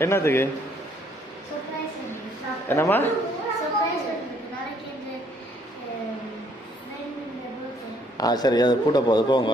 என்னத்துக்கு சர்ப்ரைஸ் என்னம்மா? ஆ சரி அது பூட்ட போகுது போங்க.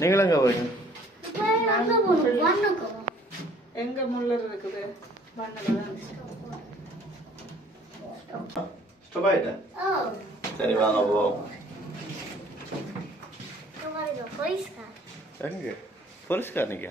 நீங்களும் எங்கே போறீங்க ஒண்ணுக்கு எங்க முள்ளர் இருக்குது? ஸ்டாப் ஆகிட்டேன் ஓ. சரி வாங்க போவோம் நிற்க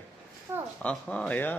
ஓ ஆஹா யா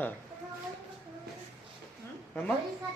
அம்மா போய்ஸ்கா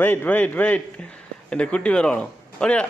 வெயிட் வெயிட் வெயிட் இந்த குட்டி வரணும் ஓடியா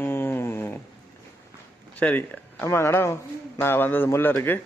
ம் சரி அம்மா நடம் நான் வந்தது முல்லை இருக்கு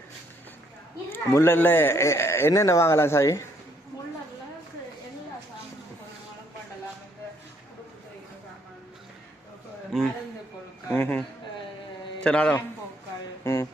முல்லில் என்னென்ன வாங்கலாம் சாய் ம். ம் சரி, நடம். ம்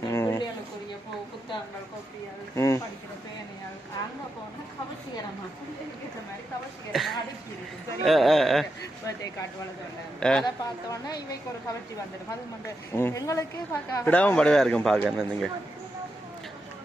இந்த மேக்கப் ஐட்டங்கள் ம். பிள்ளைகளுக்குரிய பு- புத்தகங்கள் கோப்பிகள் ம். படிக்கிற பேனைகள் அங்க போனா கவசிகரமா பிள்ளைகளுக்கு மாதிரி கவசிகரமா அடுக்கி இருக்கு சரி ஆ, ஆ, ஆ. பர்த்டே கார்டு வளர்ந்து ஆ. அதை பார்த்தோன்னே இவைக்கு ஒரு கவர்ச்சி வந்துடும் அது மட்டும் ம். எங்களுக்கே பார்க்க விடாமல் படவே இருக்கும் பார்க்க நீங்கள்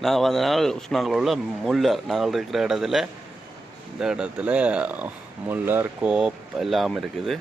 நான் வந்த நாள் உஷ்ணாங்கில் உள்ள முல்லர் நாங்கள் இருக்கிற இடத்துல இந்த இடத்துல முல்லர் கோப் எல்லாம் இருக்குது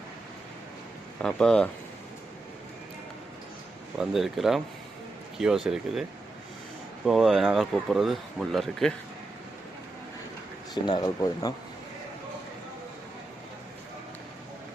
அப்போ வந்து இருக்கிறோம் கியோஸ் இருக்குது. இப்போ நாங்கள் கூப்பிட்றது முல்லருக்கு சின்னாக்கள் போயிருந்தோம்.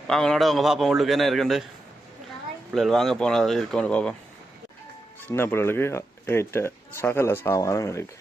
வாங்க நட உங்கள் பாப்போம் உள்ளுக்கு என்ன இருக்குண்டு? பிள்ளைகள் வாங்க போனால் இருக்கணும் பார்ப்போம் சின்ன பிள்ளைகளுக்கு ஏற்ற சகல சாமானம் இருக்கு.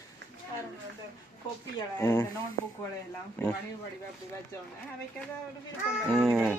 பாருங்க, இந்த கோப்பிகளை, இந்த நோட்புக்குகளை எல்லாம் இப்படி வடிவ வடிவ அப்படி வச்சோன்னே அவைக்கு ஏதாவது ஒரு விருப்பம். ம்.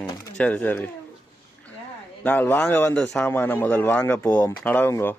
ம். சரி சரி. நாங்கள் வாங்க வந்த சாமானை முதல் வாங்க போவோம். நடவுங்கோ?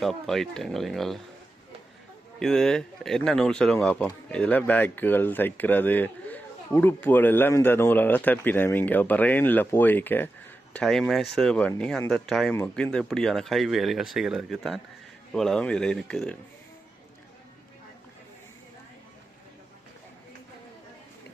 கப் இது என்ன நூல் சொல்லுங்க பார்ப்போம் இதில் பேக்குகள் தைக்கிறது உடுப்புகள் எல்லாம் இந்த நூலால் தப்பினேன் இங்கே. இப்போ ரெயினில் போயிக்க டைமை சேவ் பண்ணி அந்த டைமுக்கு இந்த இப்படியான கை வேலைகள் செய்கிறதுக்கு தான் இவ்வளவும் இது இருக்குது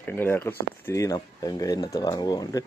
எங்களையாக்கள் சுற்றி திரியணும் எங்கள் என்னத்தை வாங்குவோம்ண்டு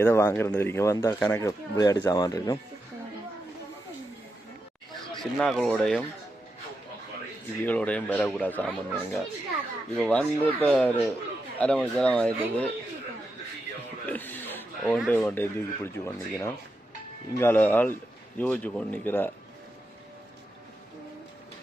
எதை வாங்குறது இங்கே வந்தால் கணக்கு விளையாடி சாமான் இருக்கும். சின்னாக்களோடையும் இதுகளோடையும் பெறக்கூடாது சாமான் வாங்க. இப்போ வந்து இப்போ ஒரு அரை மணி நேரம் ஆகிடுது ஒன்றே ஒன்றே தூக்கி பிடிச்சி கொண்டிருக்கிறோம் இங்கால ஆள் யோசிச்சு கொண்டு நிற்கிறா.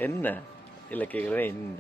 என்ன? இல்லை கேட்குறேன் என்ன?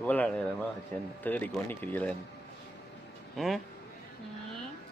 இவ்வளோ நேரமாக என்ன தேடி கொண்டு நிற்கிறீங்களேன்னு ம்?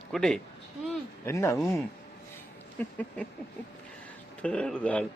குட்டி. ம். என்ன? ம். தேடுதாள்.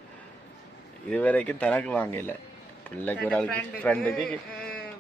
இது வரைக்கும் தனக்கு வாங்கல. பிள்ளைக்கு ஒரு ஆளுக்கு ஃப்ரெண்டுக்கு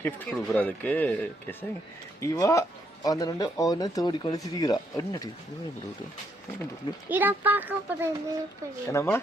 கிஃப்ட் கொடுக்குறதுக்கு கேசங்க இவா வந்து ரெண்டு ஒன்று தேடி கொண்டு சிரிக்கிறா. என்னடி? விட்டு, விட்டு. என்னம்மா?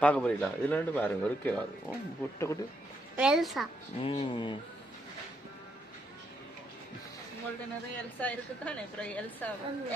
பார்க்க. போறீங்களா? இதுல ரெண்டு பாருங்க இருக்கு. அது குட்டி. எல்சா ம். உங்கள்ட்ட நிறைய எல்சா இருக்குதானே? அப்புறம் எல்சா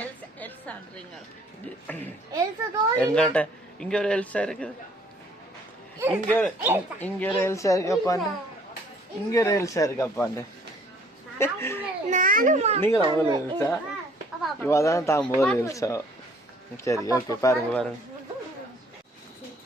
எல்சா எல்சான்றீங்க எல்சா தோல் எங்கிட்ட இங்க ஒரு எல்சா இருக்குது. இங்க ஒரு இங்க- ஒரு எல்சா இருக்காப்பாண்டு இங்க ஒரு எல்சா இருக்காப்பாண்டு நானும் நீங்களா முதல்ல எல்சா இவ தான் தான் முதல்ல எல்சா சரி ஓகே பாருங்க பாருங்க.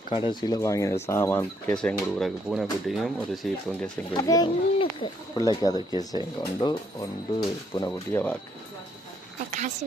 கடைசியில் வாங்கின சாமான் கேசையும் கொடுக்குறக்கு பூனைக்குட்டியும் ஒரு சீப்பும் கொடுக்கணும் இன்னுக்கு பிள்ளைக்கு அதை கேசையும் கொண்டு ஒன்று பூனைக்குட்டியை வாக்கு.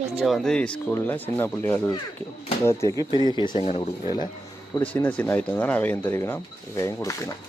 இங்கே வந்து ஸ்கூலில் சின்ன பிள்ளைகளுக்கு பர்த்டேக்கு பெரிய கேசைங்கன்னு கொடுக்கல. இப்படி சின்ன சின்ன ஐட்டம் தானே அவையும் தெரிவினோம் இவையும் கொடுப்பினோம்.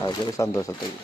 அதுக்கு ஒரு சந்தோஷத்துக்கு.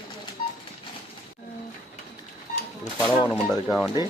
இது பண்ணுறதுக்காக வேண்டி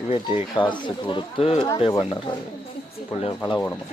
இவைட்டு காசு கொடுத்து பே பண்ணுறது. பிள்ளை பழவணும்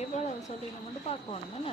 எவ்வளவு மட்டும் பார்க்கணும் என்ன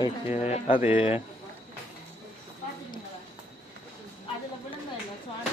ஓகே அது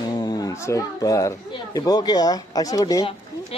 ம் சூப்பர் இப்போ ஓகேயா அக்ஷகுட்டி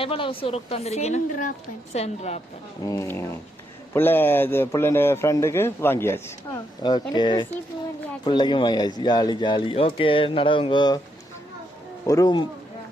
எவ்வளவு சுருக்கு தந்திருக்கீங்க சென்றாப்பன் ம் பிள்ளை இது பிள்ளைங்க ஃப்ரெண்டுக்கு வாங்கியாச்சு ஓகே பிள்ளைக்கும் வாங்கியாச்சு ஜாலி ஜாலி ஓகே நடவுங்க ஒரு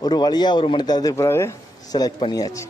ஒரு வழியாக ஒரு மணி நேரத்துக்கு பிறகு செலக்ட் பண்ணியாச்சு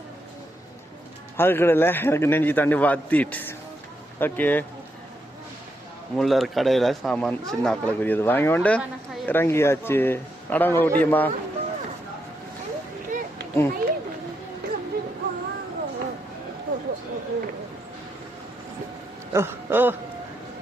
அதுக்கடையில் எனக்கு நெஞ்சு தாண்டி வாத்திட்டு ஓகே. முள்ளர் கடையில் சாமான் சின்ன ஆக்களுக்குரியது வாங்கி கொண்டு இறங்கியாச்சு. நடங்க ஊட்டியம்மா. ம். ஓ ஓ.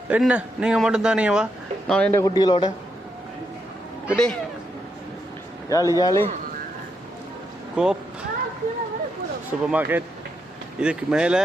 என்ன? நீங்கள் மட்டும்தானே வா. நான் என் குட்டிகளோட? குட்டி. Jolly jolly. கோப். Super market. இதுக்கு மேலே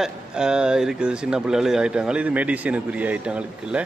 இருக்குது சின்ன பிள்ளைகள் ஐட்டங்கள் இது மெடிசினுக்குரிய ஐட்டங்கள் இருக்குல்ல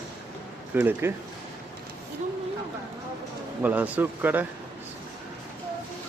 கீழுக்கு. உங்களா கடை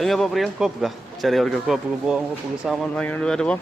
எங்கே போகிறீங்க கோப்புக்கா? சரி அவருக்கு கோப்புக்கு போவோம். கோப்புக்கு சாமான் வாங்கி கொண்டு வருவோம்.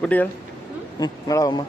குட்டிகள்? ம் நல்லாவாம்மா